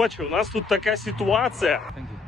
Короче, у нас тут така ситуація.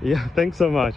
Yeah, thanks so much.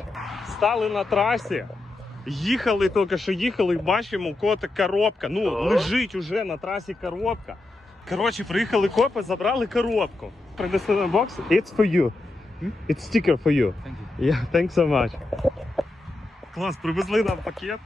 Стали на трасі, їхали тільки що їхали, і бачимо, у кого-то коробка. Ну, лежить уже на трасі коробка. Коротше, приїхали копи, забрали коробку. Принесли на бокс. It's for you. It's sticker for you. Thank you. Yeah, thanks so much. Клас, привезли нам пакет.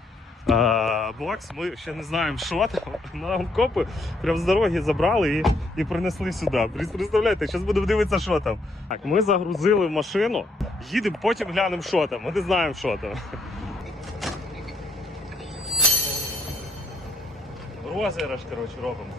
Бокс, ми ще не знаємо, що там. Нам копи прям з дороги забрали і, і принесли сюди. Представляєте, зараз будемо дивитися, що там. Так, ми загрузили в машину, їдемо, потім глянемо, що там. Ми не знаємо, що там. Розіграш, коротше, робимо.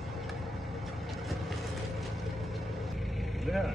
Бля,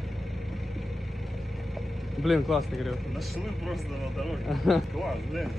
Блін, класний грив. Нашли просто на дороге. Клас, блин.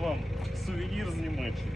Вам сувенір з Німеччини.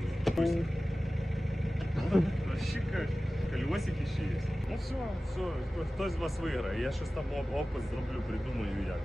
Как колесики ще є. Ну все, все, кто хтось з вас виграє. Я щось там опыт зроблю, придумаю як.